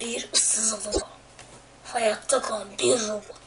Bir ıssız adada hayatta kalan bir robot.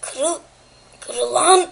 Kırıl, kırıl lan.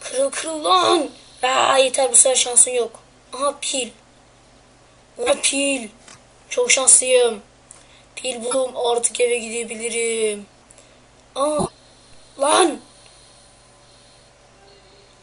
Kırıl kırıl lan. Aa, yeter bu sefer şansın yok. Aha pil. Aha pil. Çok şanslıyım. Pil buldum artık eve gidebilirim. Aa lan.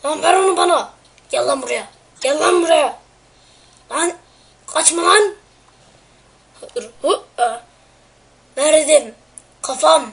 Lan ver onu bana. Gel lan buraya. Gel lan buraya. Lan kaçma lan. Aa. Verdim. Kafam.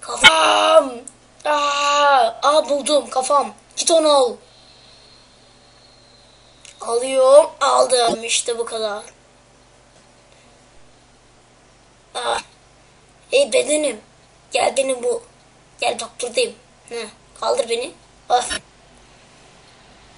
Kafam. Aa, aa buldum kafam. Git onu al. Alıyorum. Aldım. İşte bu kadar. Aa. Ey bedenim. Gel beni bu. Gel doktordayım. Hı. Kaldır beni. Of.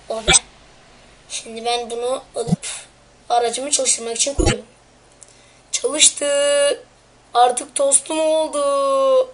Oh. Şimdi ben bunu alıp aracımı çalıştırmak için koyuyorum. Çalıştı. Artık tostum oldu.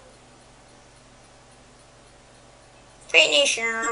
Finisher.